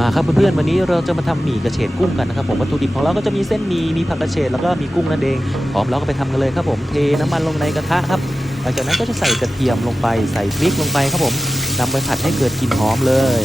มาครับเพื่อนๆวันนี้เราจะมาทำหมี่กระเฉดกุ้งกันนะครับผมวัตถุดิบของเราก็จะมีเส้นหมี่มีผักกระเฉดแล้วก็มีกุ้งนั่นเองพร้อมแล้วก็ไปทำกันเลยครับผมเทน้ำมันลงในกระทะครับหลังจากนั้นก็จะใส่กระเทียมลงไปใส่พริกลงไปครับผมนำไปผัดให้เกิดกลิ่นหอมเลย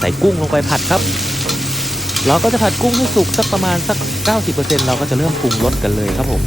ใส่กุ้งลงไปผัดครับเราก็จะผัดกุ้งให้สุกสักประมาณสัก 90%เราก็จะเริ่มปรุงรสกันเลยครับผม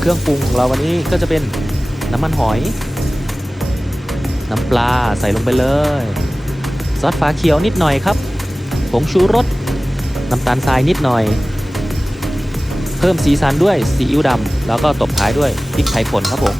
เครื่องปรุงของเราวันนี้ก็จะเป็นน้ำมันหอย น้ำปลาใส่ลงไปเลย ซอสฟ้าเขียวนิดหน่อยครับ ผงชูรสน้ำตาลทรายนิดหน่อย เพิ่มสีสันด้วยซีอิ๊วดำแล้วก็ตบท้ายด้วยพริกไทยป่นครับผม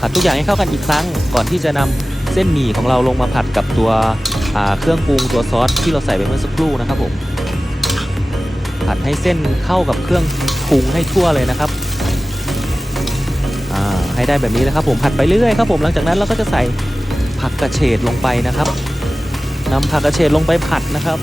ผัดทุกอย่างให้เข้ากันอีกครั้ง ก่อนที่จะนำเส้นหมี่ของเราลงมาผัดกับตัวเครื่องปรุงตัวซอสที่เราใส่ไปเมื่อสักครู่นะครับผมผัดให้เส้นเข้ากับเครื่องปรุงให้ทั่วเลยนะครับให้ได้แบบนี้นะครับผมผัดไปเรื่อยๆครับผมหลังจากนั้นเราก็จะใส่ผักกระเฉดลงไปนะครับนำผักกระเฉดลงไปผัดนะครับ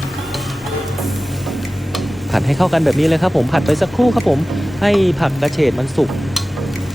ผัดให้เข้ากันแบบนี้เลยครับผมผัดไปสักครู่ครับผม ให้ผักกระเฉดมันสุก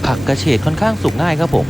ผักกระเฉดค่อนข้างสุกง่ายครับผม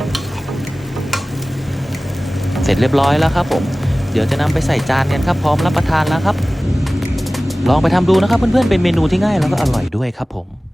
เสร็จเรียบร้อยแล้วครับผม เดี๋ยวจะนำไปใส่จานกันครับพร้อมรับประทานแล้วครับ ลองไปทำดูนะครับเพื่อนๆเป็นเมนูที่ง่ายแล้วก็อร่อยด้วยครับผม